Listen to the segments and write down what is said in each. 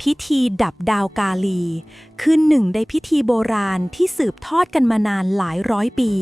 พิธีดับดาวกาลี คือหนึ่งในพิธีโบราณที่สืบทอดกันมานานหลายร้อยปี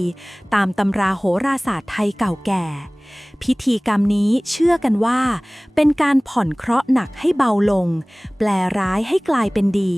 ตามตำราโหราศาสตร์ไทยเก่าแก่ พิธีกรรมนี้เชื่อกันว่า เป็นการผ่อนเคราะห์หนักให้เบาลง แปลร้ายให้กลายเป็นดี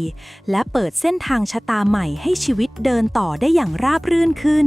และเปิดเส้นทางชะตาใหม่ให้ชีวิตเดินต่อได้อย่างราบรื่นขึ้น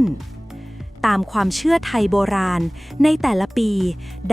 ตามความเชื่อไทยโบราณ ในแต่ละปี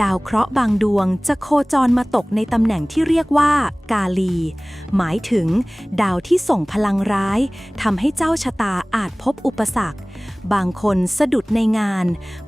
ดาวเคราะห์บางดวงจะโคจรมาตกในตำแหน่งที่เรียกว่า กาลี หมายถึง ดาวที่ส่งพลังร้ายทำให้เจ้าชะตาอาจพบอุปสรรค บางคนสะดุดในงาน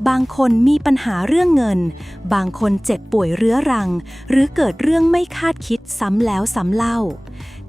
บางคนมีปัญหาเรื่องเงิน บางคนเจ็บป่วยเรื้อรัง หรือเกิดเรื่องไม่คาดคิดซ้ำแล้วซ้ำเล่า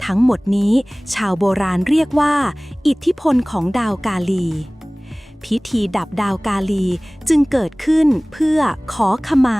ทั้งหมดนี้ชาวโบราณเรียกว่า อิทธิพลของดาวกาลี พิธีดับดาวกาลีจึงเกิดขึ้นเพื่อขอขมา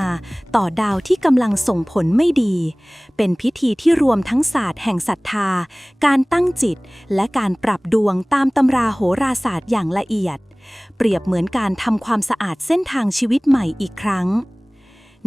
ต่อดาวที่กำลังส่งผลไม่ดี เป็นพิธีที่รวมทั้งศาสตร์แห่งศรัทธา การตั้งจิต และการปรับดวงตามตำราโหราศาสตร์อย่างละเอียด เปรียบเหมือนการทำความสะอาดเส้นทางชีวิตใหม่อีกครั้ง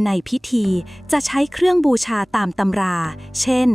ในพิธีจะใช้เครื่องบูชาตามตำรา เช่น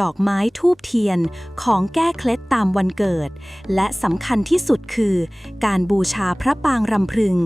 ดอกไม้ทูบเทียน ของแก้เคล็ดตามวันเกิด และสำคัญที่สุดคือ การบูชาพระปางรำพึง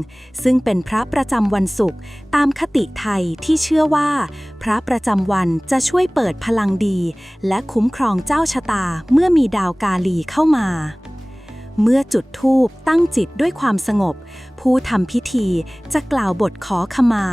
ซึ่งเป็นพระประจำวันศุกร์ตามคติไทยที่เชื่อว่า พระประจำวันจะช่วยเปิดพลังดี และคุ้มครองเจ้าชะตาเมื่อมีดาวกาลีเข้ามา เมื่อจุดธูปตั้งจิตด้วยความสงบ ผู้ทำพิธีจะกล่าวบทขอขมา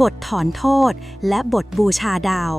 บทถอนโทษ และบทบูชาดาว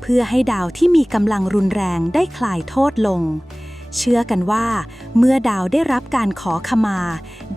เพื่อให้ดาวที่มีกำลังรุนแรงได้คลายโทษลง เชื่อกันว่า เมื่อดาวได้รับการขอขมา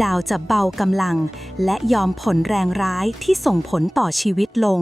ดาวจะเบากำลัง และยอมผลแรงร้ายที่ส่งผลต่อชีวิตลง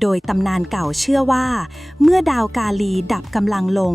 โดยตำนานเก่าเชื่อว่า เมื่อดาวกาลีดับกำลังลง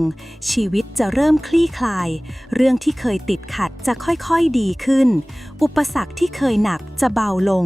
ชีวิตจะเริ่มคลี่คลาย เรื่องที่เคยติดขัดจะค่อยๆดีขึ้น อุปสรรคที่เคยหนักจะเบาลง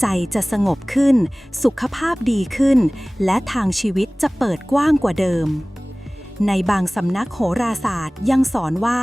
ใจจะสงบขึ้น สุขภาพดีขึ้น และทางชีวิตจะเปิดกว้างกว่าเดิม ในบางสำนักโหราศาสตร์ยังสอนว่า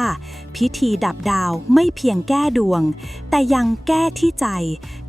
พิธีดับดาวไม่เพียงแก้ดวง แต่ยังแก้ที่ใจ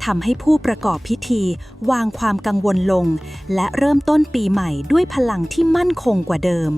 ทำให้ผู้ประกอบพิธีวางความกังวลลง และเริ่มต้นปีใหม่ด้วยพลังที่มั่นคงกว่าเดิม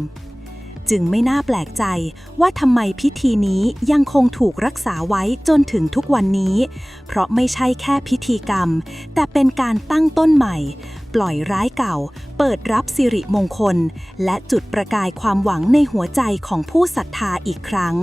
จึงไม่น่าแปลกใจว่าทำไมพิธีนี้ยังคงถูกรักษาไว้จนถึงทุกวันนี้ เพราะไม่ใช่แค่พิธีกรรม แต่เป็นการตั้งต้นใหม่ ปล่อยร้ายเก่า เปิดรับสิริมงคล และจุดประกายความหวังในหัวใจของผู้ศรัทธาอีกครั้ง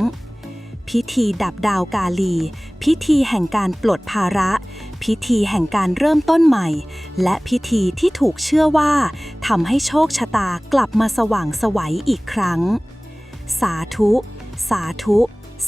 พิธีดับดาวกาลี พิธีแห่งการปลดภาระ พิธีแห่งการเริ่มต้นใหม่ และพิธีที่ถูกเชื่อว่าทำให้โชคชะตากลับมาสว่างไสวัยอีกครั้ง สาธุ สาธุ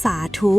สาธุ